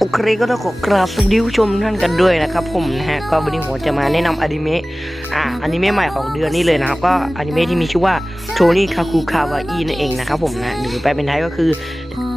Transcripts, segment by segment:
โอเคก็ต้องขอกราบสวัสดีผู้ชมท่านกันด้วยนะครับผมนะฮะก็วันนี้ผมจะมาแนะนำอนิเมะอ่าอนิเมะใหม่ของเดือนนี้เลยนะครับก็อนิเมะที่มีชื่อว่าโทนี่คาคูคาวาอีนั่นเองนะครับผมนะหรือแปลเป็นไทยก็คือ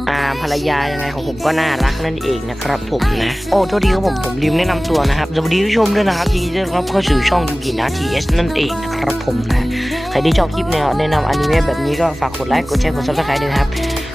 อ่าภรรยายังไงของผมก็น่ารักนั่นเองนะครับผมนะโอ้โทษทีครับผมผมลืมแนะนำตัวนะครับสวัสดีผู้ชมด้วยนะครับยินดีต้อนรับเข้าสู่ช่องยูกินะทีเอสนั่นเองนะครับผมนะใครที่ชอบคลิปแนวแนะนำอนิเมะแบบนี้ก็ฝากกดไลค์กดแชร์กดซับสไครต์ด้วยนะครับ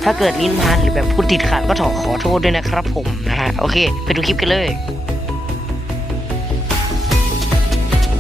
ถ้าเกิดลิ้นพันหรือแบบพูดติดขัดก็ขอขอโทษด้วยนะครับผมนะฮะโอเค ไปดูคลิปกันเลย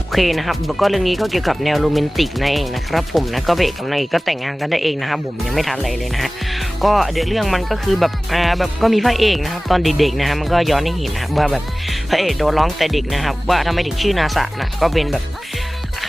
โอเคนะครับแล้วก็เรื่องนี้ก็เกี่ยวกับแนวโรแมนติกนั่นเองนะครับผมนะก็พระเอกกับนางเอกก็แต่งงานกันได้เองนะครับผมยังไม่ทันอะไรเลยนะฮะก็เดี๋ยวเรื่องมันก็คือแบบอ่าแบบก็มีพระเอกนะครับตอนเด็กๆนะฮะมันก็ย้อนให้เห็นนะครับว่าแบบพระเอกโดนร้องแต่เด็กนะครับว่าทำไมถึงชื่อนาสะนะก็เป็นแบบ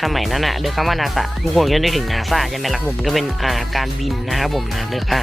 สมัยนั้นอะโดยคำว่านาสะทุกคนก็นึกถึงนาซาใช่ไหมล่ะผมก็เป็นอ่าการบินนะครับผมนะหรืออ่า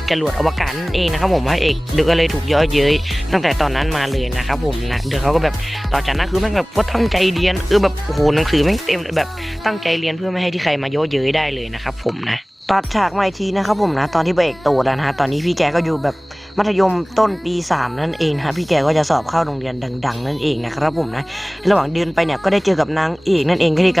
จรวดอวกาศนั่นเองนะครับผมพระเอกเดี๋ยวก็เลยถูกย่อเย้ยตั้งแต่ตอนนั้นมาเลยนะครับผมนะเดี๋ยวเขาก็แบบต่อจากนั้นคือแม่งแบบว่าตั้งใจเรียนเออแบบโอ้โหหนังสือแม่งเต็มแบบตั้งใจเรียนเพื่อไม่ให้ที่ใครมาย่อเย้ยได้เลยนะครับผมนะตัดฉากมาอีกทีนะครับผมนะ ตอนที่พระเอกโตแล้วนะฮะตอนนี้พี่แกก็อยู่แบบ มัธยมต้นปีสามนั่นเองนะพี่แกก็จะสอบเข้าโรงเรียนดัง ๆ นั่นเองนะครับผมนะระหว่างเดินไปเนี่ยก็ได้เจอกับนางเอกนั่นเองที่ก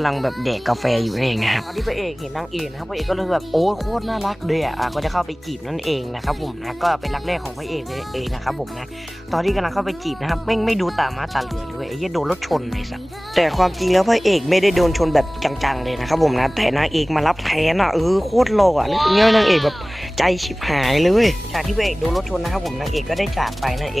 ำลังแบบแดกกาแฟอยู่นั่นเองนะครับตอนที่พระเอกเห็นนางเอกนะครับพระเอกก็เลยแบบโอ้โคตรน่ารักเลยอะก็จะเข้าไปจีบนั่นเองนะครับผมนะก็เป็นรักแรกของพระเอกเลยเองนะครับผมนะตอนที่กำลังเข้าไปจีบนะครับไม่ไม่ดูตามาตาเหลือเลยไอ้เหี้ยโดนรถชนเลยสัสแต่ความจริงแล้วพระเอกไม่ได้โดนชนแบบจังๆเลยนะครับผมนะแต่นางเอกมารับแทนอะเออโคตรโลอะนึกถึงแล้วนางเอกแบบ ใจชิบหายเลยฉากที่พระเอกโดนรถชนนะครับผมนางเอกก็ได้จากไปนั่นเอ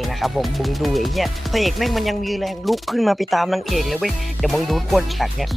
งนะครับผมมึงดูไอ้เหี้ยพระเอกแม่งมันยังมีแรงลุกขึ้นมาไปตามนางเอกเลยเว้ยเดี๋ยวมึงดูคนฉากเนี้ย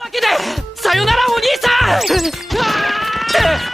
わけでさよならお兄さん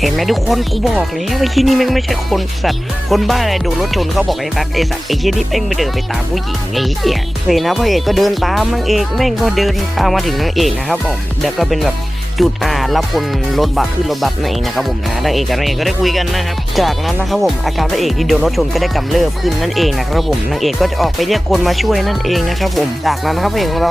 เห็นไหมทุกคนกูบอกแล้วไอ้ที่นี่แม่งไม่ใช่คนสัตว์คนบ้าอะไรโดนรถชนเขาบอกไอ้พักไอ้สัตว์ไอ้ที่นี่แม่งไปเดินไปตามผู้หญิงไอ้เหี้ยเห็นนะพระเอกก็เดินตามนางเอกแม่งก็เดินตามมาถึงนางเอกนะครับผมแล้วก็เป็นแบบจุดอ่ารับคนรถบัสขึ้นรถบัสนั่นเองนะครับผมนะนางเอกกับนางเอกก็ได้คุยกันนะครับจากนั้นนะครับผมอาการพระเอกที่โดนรถชนก็ได้กำเริบขึ้นนั่นเองนะครับผมนางเอกก็จะออกไปเรียกคนมาช่วยนั่นเองนะครับผมจากนั้นนะครับพระเอกของเรา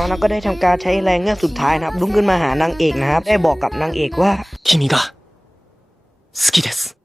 นะก็ได้ทำการใช้แรงเงือกสุดท้ายนะครับลุกขึ้นมาหานางเอกนะครับได้บอกกับนางเอกว่า君が好きです。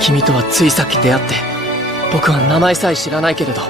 君とはついさっき出会って僕は名前さえ知らないけれど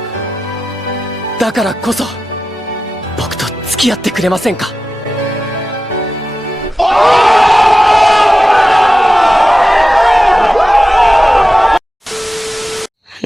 だからこそ僕と付き合ってくれませんか？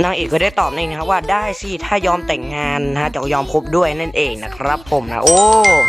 นางเอกก็ได้ตอบนั่นเองนะครับว่าได้สิถ้ายอมแต่งงานนะฮะจะยอมคบด้วยนั่นเองนะครับผมนะโอ้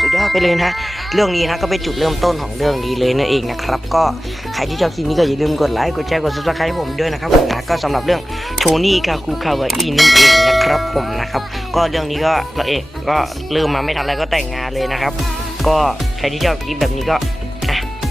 สุดยอดไปเลยนะเรื่องนี้นะก็เป็นจุดเริ่มต้นของเรื่องนี้เลยนั่นเองนะครับก็ใครที่ชอบคลิปนี้ก็อย่าลืมกดไลค์กดแชร์กด subscribe ให้ผมด้วยนะครับผมนะก็สำหรับเรื่องโทนี่คาคูคาวาอีนั่นเองนะครับผมนะครับก็เรื่องนี้ก็เราเอกก็เริ่มมาไม่ทันอะไรก็แต่งงานเลยนะครับ ก็ใครที่ชอบคลิปแบบนี้ก็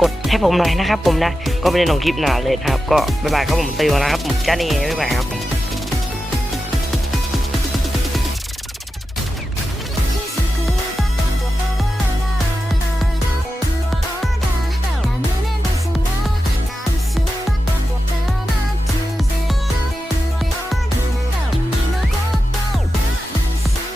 กดให้ผมหน่อยนะครับผมนะ ก็ไม่ได้ลงคลิปหนาเลยนะครับ ก็บ๊ายบายครับผมตีวนะครับผมจ้านี่บ๊ายบายครับผม